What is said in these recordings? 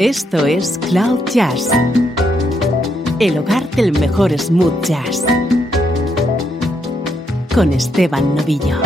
Esto es Cloud Jazz, el hogar del mejor smooth jazz, con Esteban Novillo.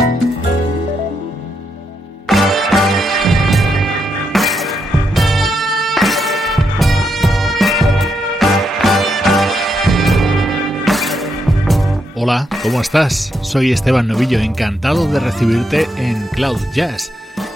Hola, ¿cómo estás? Soy Esteban Novillo, encantado de recibirte en Cloud Jazz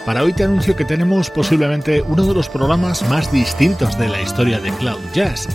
para hoy te anuncio que tenemos posiblemente uno de los programas más distintos de la historia de Cloud Jazz.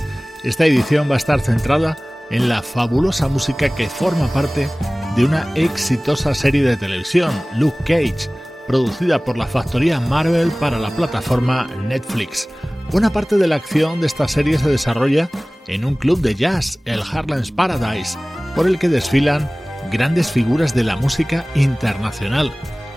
Esta edición va a estar centrada en la fabulosa música que forma parte de una exitosa serie de televisión, Luke Cage, producida por la factoría Marvel para la plataforma Netflix. Buena parte de la acción de esta serie se desarrolla en un club de jazz, el Harlem's Paradise, por el que desfilan grandes figuras de la música internacional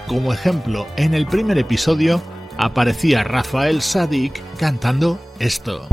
como ejemplo, en el primer episodio aparecía Rafael Sadik cantando esto.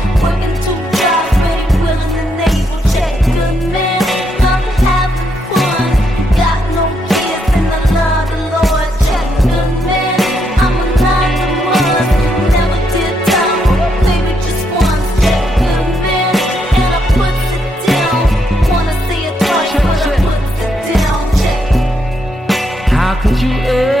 You ever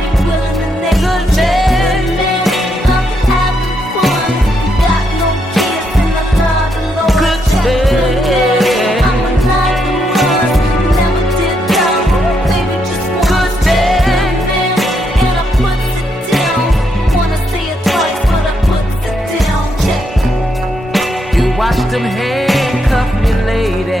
them handcuff me, lady,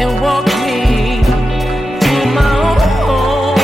and walk me through my own.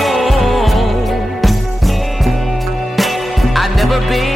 I never been.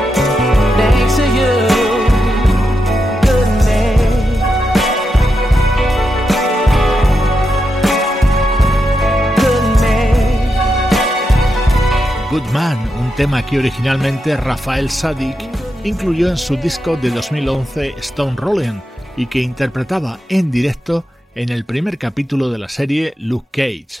Tema que originalmente Rafael Sadik incluyó en su disco de 2011 Stone Rollin' y que interpretaba en directo en el primer capítulo de la serie Luke Cage.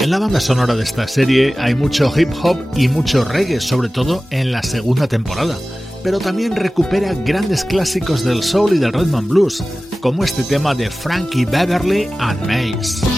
En la banda sonora de esta serie hay mucho hip hop y mucho reggae, sobre todo en la segunda temporada, pero también recupera grandes clásicos del soul y del rhythm blues, como este tema de Frankie Beverly and Mace.